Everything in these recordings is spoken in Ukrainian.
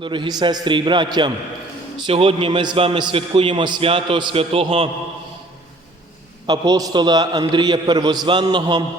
Дорогі сестри і браття, сьогодні ми з вами святкуємо свято святого апостола Андрія Первозванного,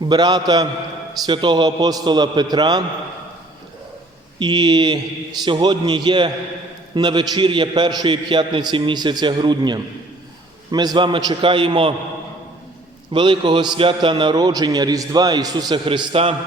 брата святого апостола Петра. І сьогодні є на вечір'я першої п'ятниці місяця грудня. Ми з вами чекаємо великого свята народження Різдва Ісуса Христа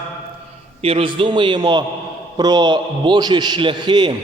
і роздумуємо про Божі шляхи,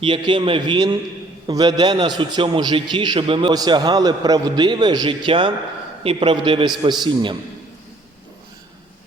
якими Він веде нас у цьому житті, щоб ми осягали правдиве життя і правдиве спасіння.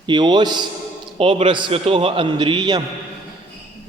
І ось образ святого Андрія,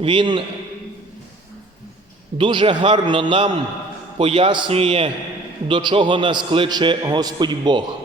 він дуже гарно нам пояснює, до чого нас кличе Господь Бог.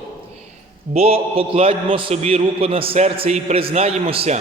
Бо покладьмо собі руку на серце і признаємося,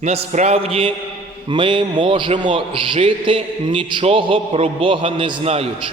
насправді ми можемо жити нічого про Бога не знаючи.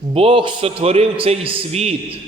Бог сотворив цей світ,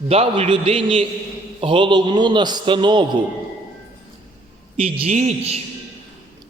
дав людині головну настанову. Ідіть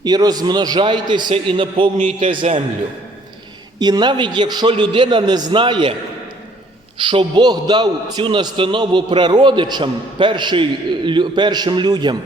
і розмножайтеся і наповнюйте землю. І навіть якщо людина не знає, що Бог дав цю настанову прародичам, першим людям,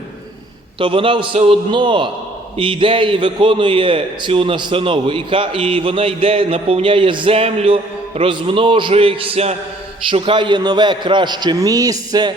то вона все одно йде і виконує цю настанову. І вона йде, наповняє землю, розмножується, шукає нове краще місце,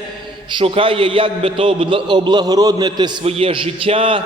шукає, як би то облагороднити своє життя.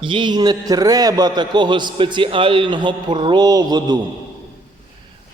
Їй не треба такого спеціального проводу.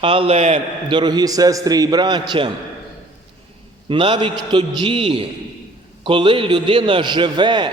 Але, дорогі сестри і браття, навіть тоді, коли людина живе,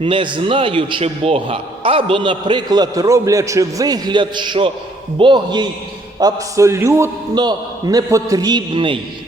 не знаючи Бога, або, наприклад, роблячи вигляд, що Бог їй абсолютно не потрібний,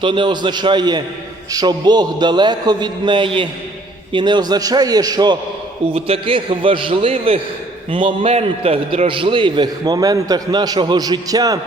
то не означає, що Бог далеко від неї, і не означає, що у таких важливих моментах, дражливих моментах нашого життя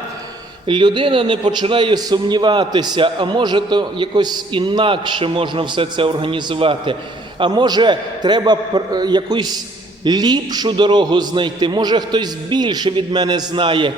людина не починає сумніватися, а може, то якось інакше можна все це організувати. А може, треба якусь ліпшу дорогу знайти, може хтось більше від мене знає.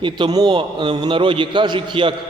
І тому в народі кажуть, як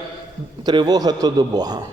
тривога то до Бога.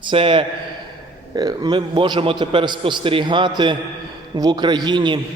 Це ми можемо тепер спостерігати в Україні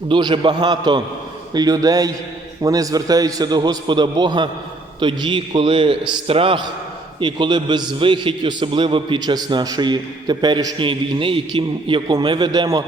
дуже багато людей, вони звертаються до Господа Бога тоді, коли страх і коли безвихідь, особливо під час нашої теперішньої війни, яку ми ведемо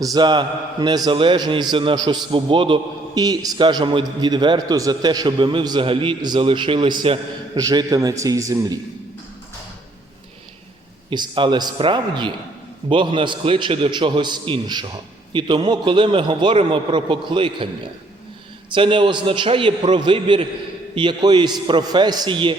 за незалежність, за нашу свободу і, скажемо відверто, за те, щоб ми взагалі залишилися жити на цій землі. Але справді Бог нас кличе до чогось іншого. І тому, коли ми говоримо про покликання, це не означає про вибір якоїсь професії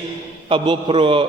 або про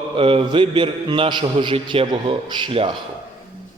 вибір нашого життєвого шляху.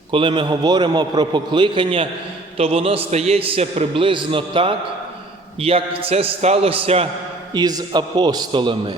Коли ми говоримо про покликання, то воно стається приблизно так, як це сталося із апостолами.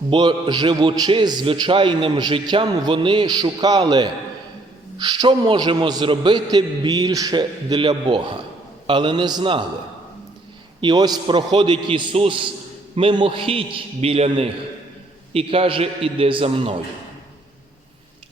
Бо, живучи звичайним життям, вони шукали, що можемо зробити більше для Бога, але не знали. І ось проходить Ісус мимохідь біля них і каже: Іди за мною.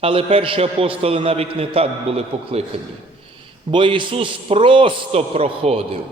Але перші апостоли навіть не так були покликані, бо Ісус просто проходив,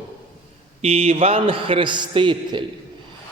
і Іван Хреститель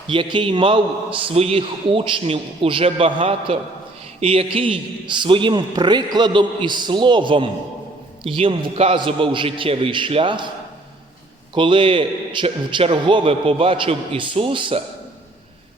який мав своїх учнів уже багато, і який своїм прикладом і словом їм вказував життєвий шлях, коли в чергове побачив Ісуса,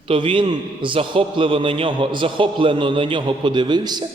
то Він захопливо на нього, захоплено на нього подивився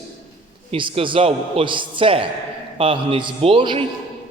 і сказав: ось це агнець Божий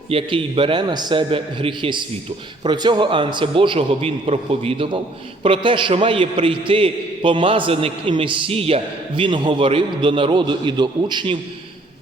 який бере на себе гріхи світу. Про цього Анця Божого він проповідував, про те, що має прийти помазаник і Месія, він говорив до народу і до учнів,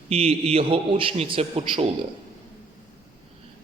і його учні це почули.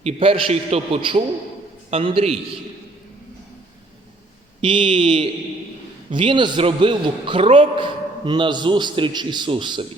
І перший, хто почув, Андрій. І він зробив крок назустріч Ісусові.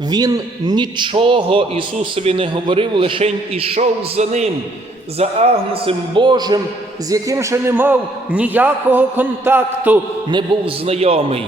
Він нічого Ісусові не говорив, лише ішов за ним, за Агнцем Божим, з яким ще не мав ніякого контакту, не був знайомий.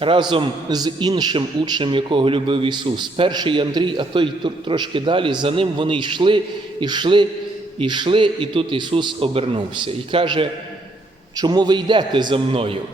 Разом з іншим учнем, якого любив Ісус, перший Андрій, а той трошки далі, за ним вони йшли, йшли, йшли, і тут Ісус обернувся і каже, чому ви йдете за мною?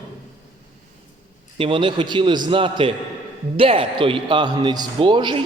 І вони хотіли знати, де той агнець Божий,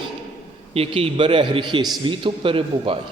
який бере гріхи світу, перебуває.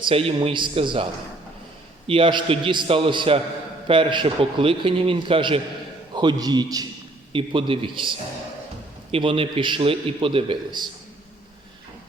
Це йому й сказали. І аж тоді сталося перше покликання, він каже: ходіть і подивіться. І вони пішли і подивилися.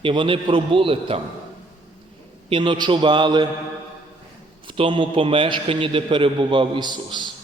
І вони пробули там і ночували тому помешканні, де перебував Ісус.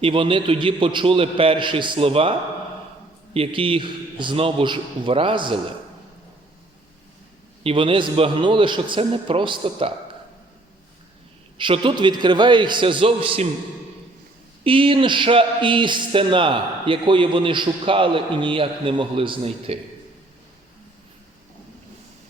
І вони тоді почули перші слова, які їх знову ж вразили. І вони збагнули, що це не просто так. Що тут відкривається зовсім інша істина, якої вони шукали і ніяк не могли знайти.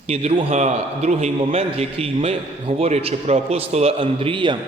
І друга, другий момент, який ми, говорячи про апостола Андрія,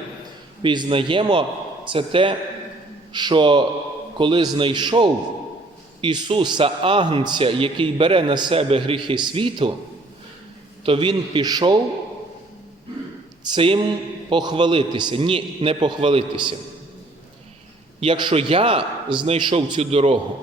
пізнаємо, це те, що коли знайшов Ісуса Агнця, який бере на себе гріхи світу, то Він пішов цим похвалитися. Ні, не похвалитися. Якщо я знайшов цю дорогу,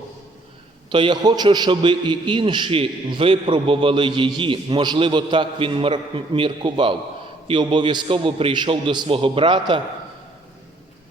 то я хочу, щоб і інші випробували її. Можливо, так він міркував. І обов'язково прийшов до свого брата,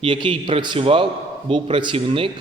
який працював, був працівник,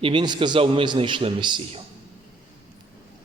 і він сказав: ми знайшли Месію.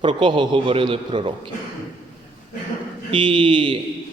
Про кого говорили пророки? І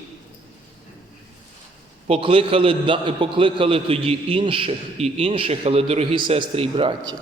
покликали, покликали тоді інших і інших, але дорогі сестри і браті,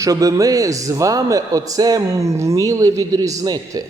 щоб ми з вами оце вміли відрізнити.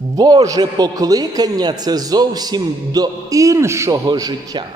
Боже покликання це зовсім до іншого життя,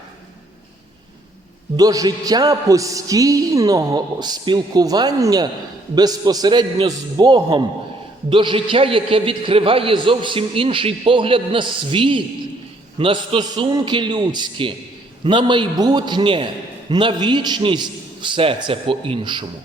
до життя постійного спілкування безпосередньо з Богом, до життя, яке відкриває зовсім інший погляд на світ, на стосунки людські, на майбутнє, на вічність все це по-іншому.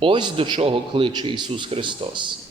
Ось до чого кличе Ісус Христос.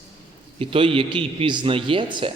І той, який пізнає це,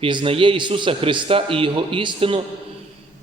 пізнає Ісуса Христа і Його істину,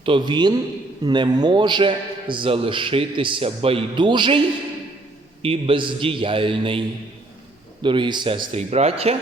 то Він не може залишитися байдужий і бездіяльний. Дорогі сестри і браття,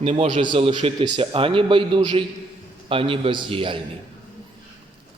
не може залишитися ані байдужий, ані бездіяльний.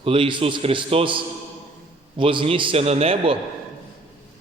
Коли Ісус Христос вознісся на небо,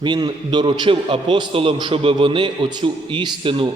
Він доручив апостолам, щоб вони оцю істину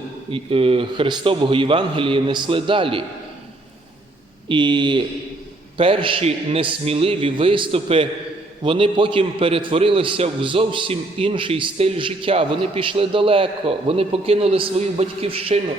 Христового Євангелія несли далі. І перші несміливі виступи, вони потім перетворилися в зовсім інший стиль життя. Вони пішли далеко, вони покинули свою батьківщину,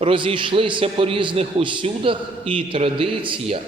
розійшлися по різних усюдах, і традиція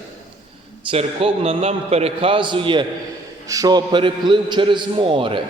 церковна нам переказує, що переплив через море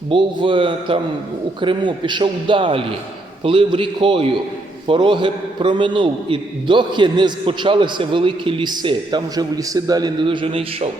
був там у Криму, пішов далі, плив рікою, пороги проминув, і доки не почалися великі ліси, там вже в ліси далі не дуже не йшов.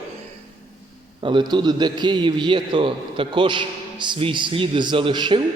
Але тут, де Київ є, то також свій слід залишив.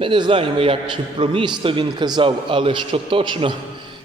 Ми не знаємо, як чи про місто він казав, але що точно,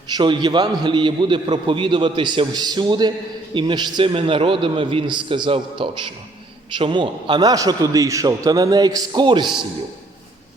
що Євангеліє буде проповідуватися всюди, і між цими народами він сказав точно. Чому? А на що туди йшов? То не на екскурсію.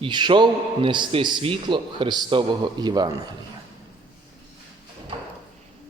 Йшов нести світло Христового Євангелія.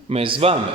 Ми з вами,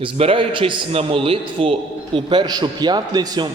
збираючись на молитву у першу п'ятницю,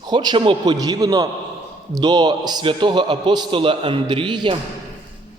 хочемо подібно до святого апостола Андрія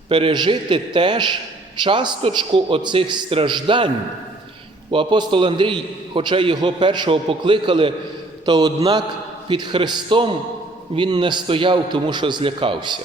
пережити теж часточку оцих страждань. У апостол Андрій, хоча його першого покликали, то однак під Христом він не стояв, тому що злякався.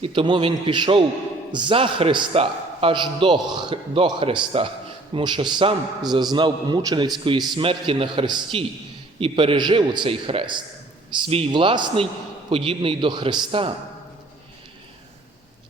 І тому він пішов за Христа аж до, до Христа, тому що сам зазнав мученицької смерті на Христі і пережив цей хрест. свій власний, подібний до Христа.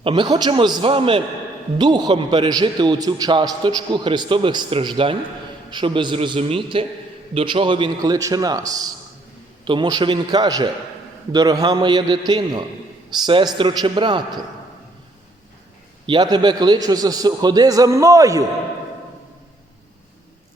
А ми хочемо з вами духом пережити оцю часточку Христових страждань, щоб зрозуміти, до чого Він кличе нас. Тому що Він каже, дорога моя дитино, сестро чи брате, я тебе кличу за ходи за мною.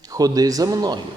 Ходи за мною.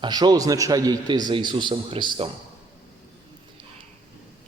А що означає йти за Ісусом Христом?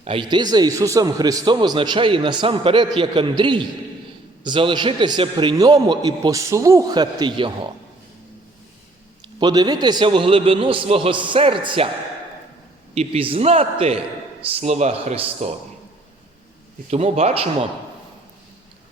А йти за Ісусом Христом означає насамперед, як Андрій, залишитися при ньому і послухати Його, подивитися в глибину свого серця і пізнати слова Христові. І тому бачимо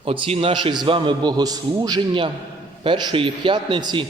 оці наші з вами богослуження першої п'ятниці,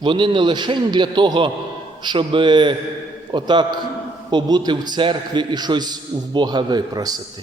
вони не лише для того, щоб е, отак побути в церкві і щось в Бога випросити.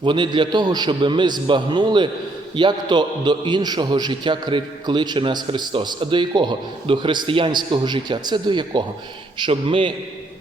Вони для того, щоб ми збагнули, як то до іншого життя кличе нас Христос. А до якого? До християнського життя. Це до якого? Щоб ми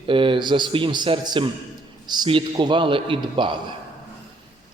е, за своїм серцем слідкували і дбали.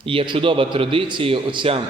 Є чудова традиція оця,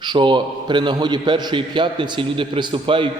що при нагоді першої п'ятниці люди приступають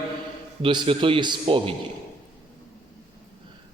до святої сповіді.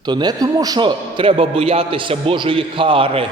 То не тому, що треба боятися Божої кари,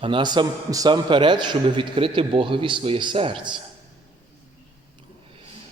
а насамперед, щоб відкрити Богові своє серце.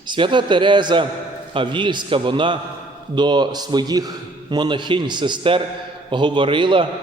Свята Тереза Авільська, вона до своїх монахинь сестер говорила,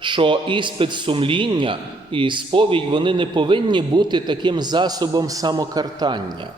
що іспит сумління і сповідь вони не повинні бути таким засобом самокартання,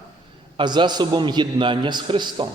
а засобом єднання з Христом,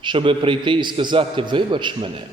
щоб прийти і сказати: Вибач мене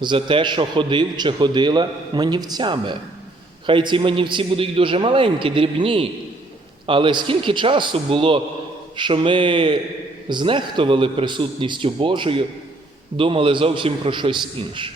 за те, що ходив чи ходила манівцями. Хай ці манівці будуть дуже маленькі, дрібні. Але скільки часу було, що ми знехтували присутністю Божою, думали зовсім про щось інше.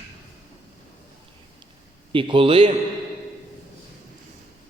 І коли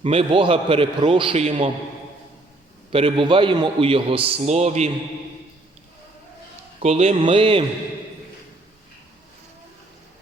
ми Бога перепрошуємо, перебуваємо у Його Слові, коли ми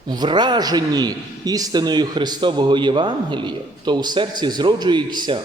вражені істиною Христового Євангелія, то у серці зроджується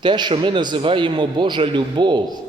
те, що ми називаємо Божа любов.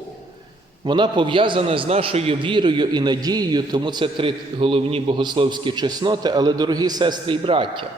Вона пов'язана з нашою вірою і надією, тому це три головні богословські чесноти, але, дорогі сестри і браття,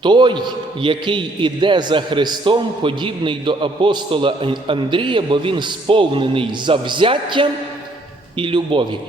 той, який іде за Христом, подібний до апостола Андрія, бо він сповнений завзяттям і любові.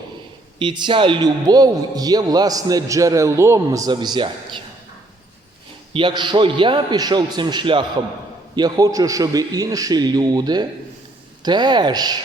І ця любов є, власне, джерелом завзяття. Якщо я пішов цим шляхом, я хочу, щоб інші люди теж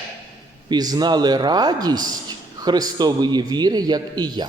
пізнали радість Христової віри, як і я.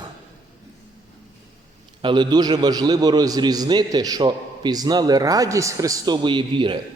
Але дуже важливо розрізнити, що пізнали радість Христової віри,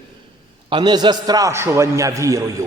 а не застрашування вірою.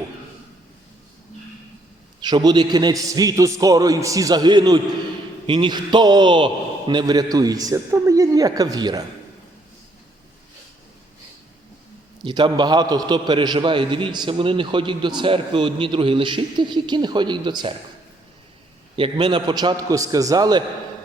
Що буде кінець світу скоро, і всі загинуть, і ніхто не врятується. То не є ніяка віра. І там багато хто переживає, дивіться, вони не ходять до церкви одні другі. Лишіть тих, які не ходять до церкви. Як ми на початку сказали,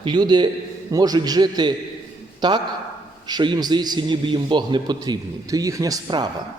люди можуть жити так, що їм здається, ніби їм Бог не потрібний. То їхня справа.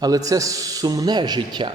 Але це сумне життя,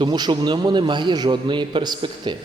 тому що в ньому немає жодної перспективи.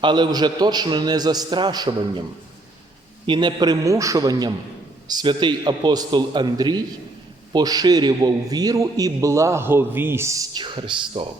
Але вже точно не застрашуванням і не примушуванням святий апостол Андрій поширював віру і благовість Христову.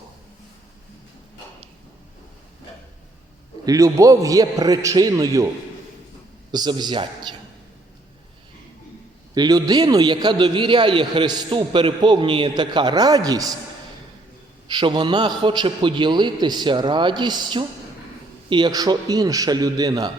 Любов є причиною завзяття. Людину, яка довіряє Христу, переповнює така радість, що вона хоче поділитися радістю, і якщо інша людина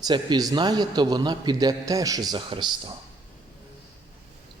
це пізнає, то вона піде теж за Христом.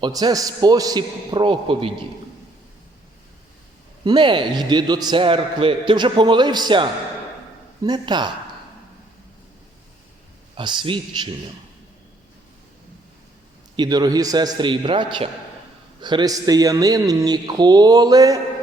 Оце спосіб проповіді. Не йди до церкви, ти вже помолився? Не так, а свідченням. І, дорогі сестри і браття, християнин ніколи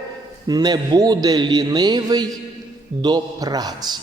не буде лінивий до праці.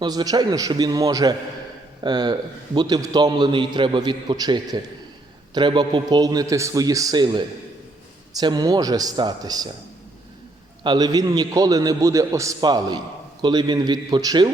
Ну, звичайно, що він може е, бути втомлений і треба відпочити. Треба поповнити свої сили. Це може статися. Але він ніколи не буде оспалий. Коли він відпочив,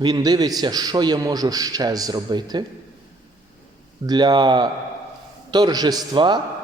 він дивиться, що я можу ще зробити для торжества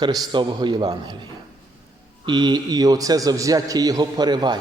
Христового Євангелія. І, і оце завзяття його пориває.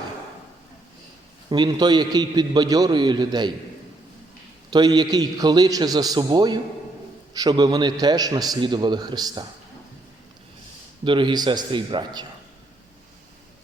Він той, який підбадьорює людей, той, який кличе за собою, щоб вони теж наслідували Христа. Дорогі сестри і браття,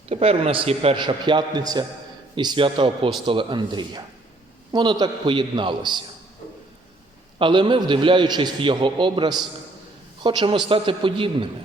тепер у нас є перша п'ятниця і свято апостола Андрія. Воно так поєдналося. Але ми, вдивляючись в його образ, хочемо стати подібними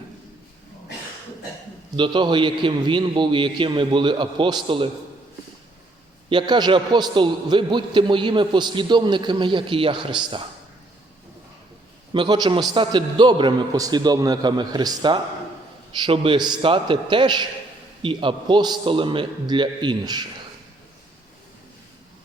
до того, яким він був і якими були апостоли. Як каже апостол, ви будьте моїми послідовниками, як і я Христа. Ми хочемо стати добрими послідовниками Христа, щоб стати теж і апостолами для інших.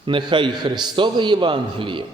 Нехай Христове Євангеліє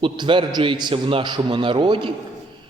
утверджується в нашому народі,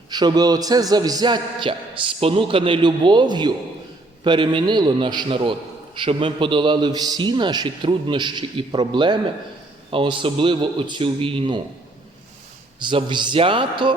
щоб оце завзяття, спонукане любов'ю, перемінило наш народ, щоб ми подолали всі наші труднощі і проблеми, а особливо оцю війну. Завзято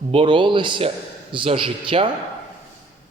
боролися за життя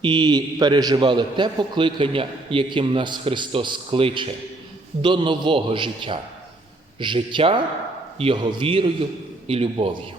і переживали те покликання, яким нас Христос кличе до нового життя, життя Його вірою і любов'ю.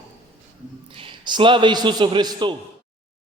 Слава Ісусу Христу!